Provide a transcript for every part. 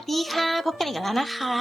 สดีค่ะ พบกันอีกแล้วนะคะ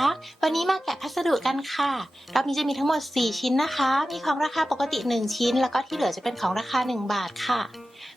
วันนี้มาแกะพัสดุกันค่ะรอบนี้จะมีทั้งหมด 4 ชิ้นนะคะ มีของราคาปกติ 1 ชิ้น แล้วก็ที่เหลือจะเป็นของราคา 1 บาทค่ะ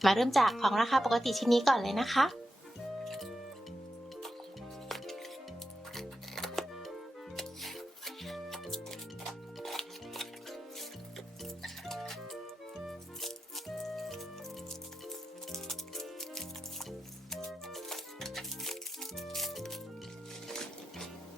มาเริ่มจากของราคาปกติชิ้นนี้ก่อนเลยนะคะ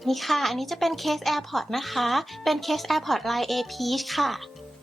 นี่ค่ะ อันนี้จะเป็นเคส AirPod นะคะ เป็นเคส AirPod Line A Peach ค่ะ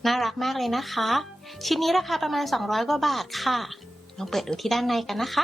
น่ารักมากเลยนะคะ ชิ้นนี้ราคาประมาณ 200 กว่าบาทค่ะ ลองเปิดดูที่ด้านในกันนะคะ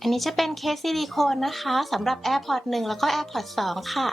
อันนี้จะเป็นเคสซิลิโคนนะคะสำหรับ AirPod 1 แล้วก็ AirPod 2 ค่ะ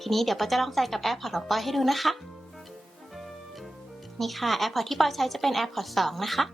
ทีนี้เดี๋ยวปอจะลองใส่กับ AirPod ของปอยให้ดูนะคะ นี่ค่ะ AirPod ที่ปอยใช้จะเป็น AirPod 2นะคะ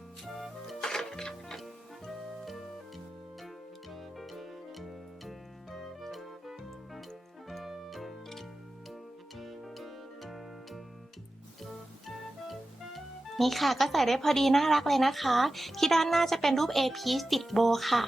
นี่ค่ะก็ใส่ได้พอดีน่ารักเลยนะคะ ที่ด้านหน้าจะเป็นรูป A p ติดโบค่ะ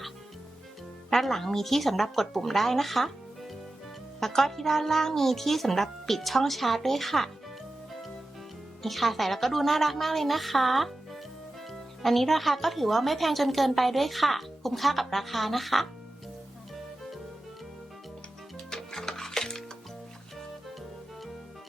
ด้านหลังมีที่สำหรับกดปุ่มได้นะคะ แล้วก็ที่ด้านล่างมีที่สำหรับปิดช่องชาร์จด้วยค่ะ นี่ค่ะใส่แล้วก็ดูน่ารักมากเลยนะคะ อันนี้ราคาก็ถือว่าไม่แพงจนเกินไปด้วยค่ะ คุ้มค่ากับราคานะคะ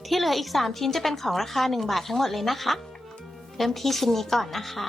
ที่เหลืออีก 3 ชิ้นจะเป็นของราคา 1 บาททั้งหมดเลยนะคะ เริ่มที่ชิ้นนี้ก่อนนะคะ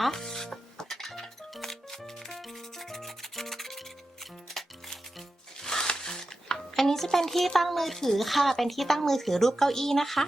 อันนี้จะเป็นที่ตั้งมือถือค่ะ เป็นที่ตั้งมือถือรูปเก้าอี้นะคะ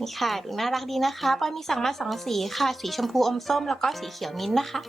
นี่ค่ะดูน่ารักดีนะคะปอยมีสั่งมาสองสีค่ะ สีชมพูอมส้มแล้วก็สีเขียวมิ้นท์นะคะ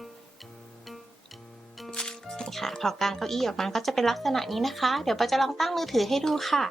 นี่ค่ะ พอกางเก้าอี้ออกมาก็จะเป็นลักษณะนี้นะคะ เดี๋ยวปอยจะลองตั้งมือถือให้ดูค่ะ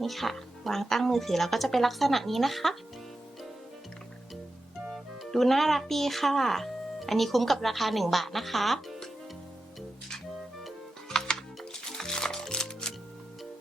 นี่ค่ะ วางตั้งมือถือแล้วก็จะเป็นลักษณะนี้นะคะ ดูน่ารักดีค่ะ อันนี้คุ้มกับราคา 1 บาทนะคะ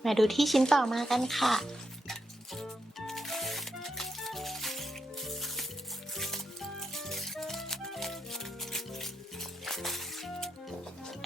มาดูที่ชิ้นต่อมากันค่ะ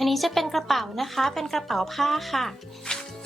อันนี้จะเป็นกระเป๋านะคะ เป็นกระเป๋าผ้าค่ะ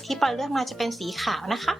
ที่ปอยเลือกมาจะเป็นสีขาวนะคะ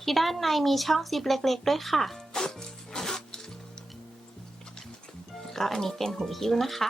ที่ด้านในมีช่องซิปเล็ก ๆ ด้วยค่ะ ก็อันนี้เป็นหูหิ้วนะคะ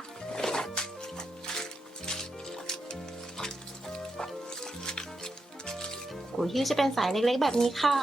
หูหิ้วจะเป็นสายเล็กๆ แบบนี้ค่ะ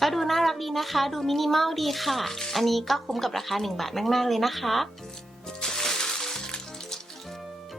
ก็ดูน่ารักดีนะคะ ดูมินิมอลดีค่ะ อันนี้ก็คุ้มกับราคา 1 บาทมากๆเลยนะคะ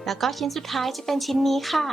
แล้วก็ชิ้นสุดท้ายจะเป็นชิ้นนี้ค่ะ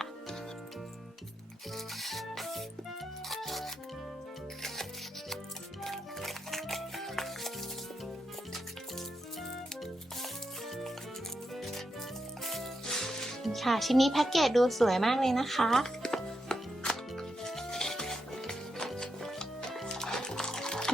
นี่ค่ะ ชิ้นนี้แพ็กเกจดูสวยมากเลยนะคะ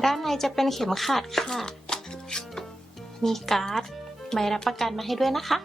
ด้านในจะเป็นเข็มขัดค่ะ มีการ์ดใบรับประกันมาให้ด้วยนะคะ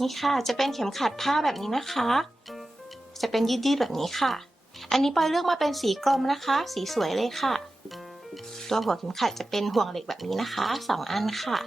นี่ค่ะ จะเป็นเข็มขัดผ้าแบบนี้นะคะ จะเป็นยืดๆแบบนี้ค่ะ อันนี้ปอยเลือกมาเป็นสีกรมนะคะ สีสวยเลยค่ะ ตัวหัวเข็มขัดจะเป็นห่วงเหล็กแบบนี้นะคะสองอันค่ะ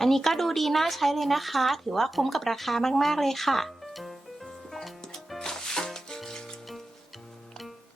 อันนี้ก็ดูดีน่าใช้เลยนะคะ ถือว่าคุ้มกับราคามากๆเลยค่ะ